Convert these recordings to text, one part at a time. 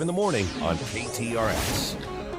in the morning on KTRS.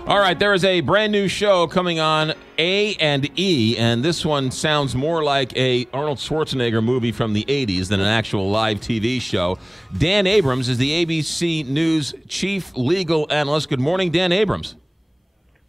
All right, there is a brand new show coming on A and E, and this one sounds more like a Arnold Schwarzenegger movie from the 80s than an actual live TV show. Dan Abrams is the ABC News chief legal analyst. Good morning, Dan Abrams.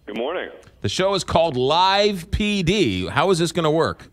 Good morning. The show is called Live PD. How is this going to work?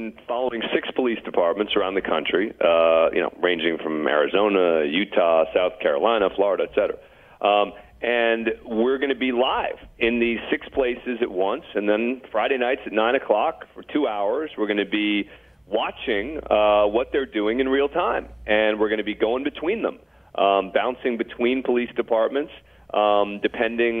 Following six police departments around the country, uh, you know, ranging from Arizona, Utah, South Carolina, Florida, et cetera. Um, and we're going to be live in these six places at once. And then Friday nights at 9 o'clock for two hours, we're going to be watching uh, what they're doing in real time. And we're going to be going between them, um, bouncing between police departments, um, depending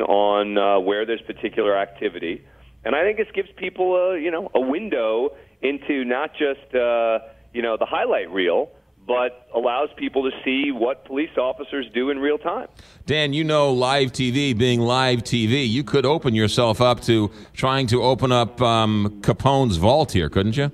on uh, where there's particular activity. And I think this gives people a, you know, a window into not just, uh, you know, the highlight reel, but allows people to see what police officers do in real time. Dan, you know, live TV being live TV, you could open yourself up to trying to open up um, Capone's vault here, couldn't you?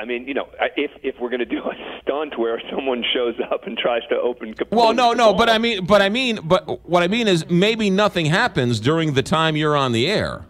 I mean, you know, if if we're going to do a stunt where someone shows up and tries to open Capone's Well, no, no, but I mean, but I mean, but what I mean is maybe nothing happens during the time you're on the air.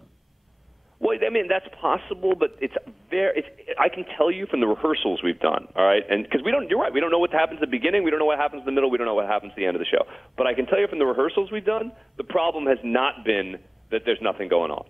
Well, I mean that's possible, but it's very. It's, I can tell you from the rehearsals we've done, all right, and because we don't. You're right. We don't know what happens at the beginning. We don't know what happens in the middle. We don't know what happens at the end of the show. But I can tell you from the rehearsals we've done, the problem has not been that there's nothing going on,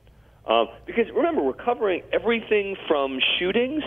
um, because remember we're covering everything from shootings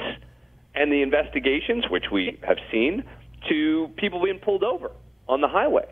and the investigations, which we have seen, to people being pulled over on the highway.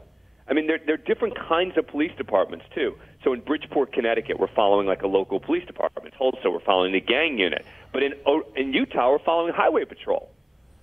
I mean, there, there are different kinds of police departments too. So in Bridgeport, Connecticut, we're following like a local police department. Also, we're following the gang unit. But in in Utah, we're following highway patrol.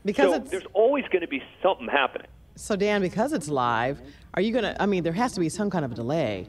Because so it's there's always going to be something happening. so Dan, because it's live, are you gonna? I mean, there has to be some kind of a delay.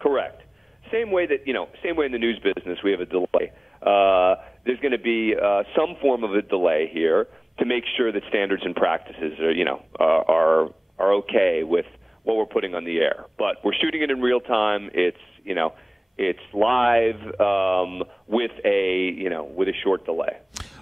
Correct. Same way that you know, same way in the news business, we have a delay. Uh, there's going to be uh, some form of a delay here to make sure that standards and practices are, you know, are are, are okay with what we're putting on the air. But we're shooting it in real time. It's you know, it's live um, with a you know with a short delay.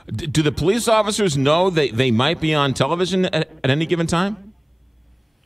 Do the police officers know they, they might be on television at, at any given time?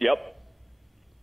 Yep.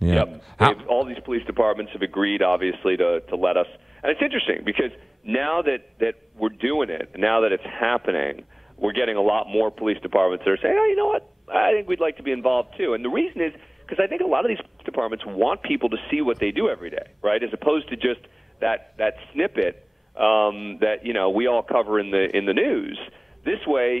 Yeah. Yep. How- all these police departments have agreed, obviously, to, to let us. And it's interesting because now that, that we're doing it, now that it's happening, we're getting a lot more police departments that are saying, oh, you know what? I think we'd like to be involved too. And the reason is because I think a lot of these departments want people to see what they do every day, right? As opposed to just that, that snippet um, that, you know, we all cover in the, in the news. This way,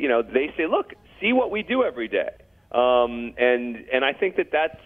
you know, they say, look, see what we do every day. Um, and, and I think that that's,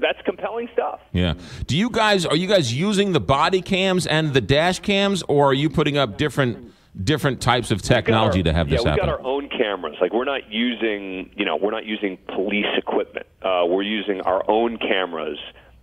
that's compelling stuff. Yeah. Do you guys are you guys using the body cams and the dash cams, or are you putting up different different types of technology We've to have this yeah, we've happen? got our own cameras. Like we're not using, you know, we're not using police equipment. Uh, we're using our own cameras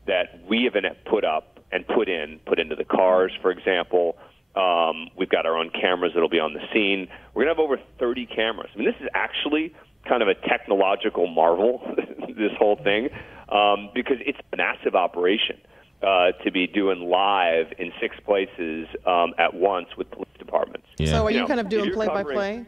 that we have put up and put in, put into the cars, for example. Um, we've got our own cameras that'll be on the scene. We're gonna have over 30 cameras. I mean, this is actually kind of a technological marvel. this whole thing, um, because it's a massive operation. Uh, to be doing live in six places um, at once with police departments. Yeah. So are You you know, kind of doing you're play by play?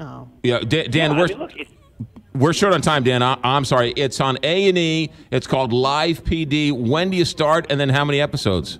Oh, yeah, Da- Dan, Yeah, we're mean, look, it's, we're short on time, Dan. I, I'm sorry. It's on A and E. It's called Live PD. When do you start, and then how many episodes?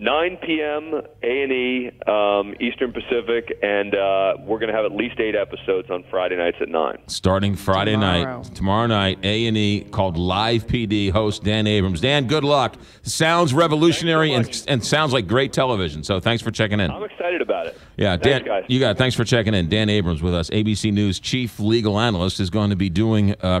9 p.m. A&E um, Eastern Pacific, and uh, we're going to have at least eight episodes on Friday nights at 9. Starting Friday Tomorrow. night, tomorrow night, A and E called Live PD. Host Dan Abrams. Dan, good luck. Sounds revolutionary Thanks and, and sounds like great television. So thanks for checking in. I'm excited about it. Yeah, Thanks, Dan, guys. you got. It. Thanks for checking in. Dan Abrams with us, ABC News chief legal analyst, is going to be doing uh,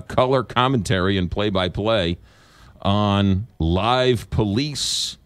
color commentary and play-by-play on live police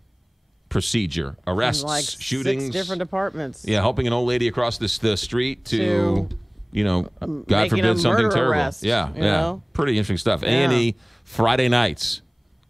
procedure, arrests, like shootings, six different departments. Yeah, helping an old lady across this the street to, To, you know, God forbid something terrible. arrest, yeah, yeah, know? pretty interesting stuff. A and E Friday nights,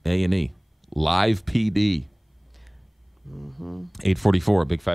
A and E live PD. Mm-hmm. Eight forty four, big five.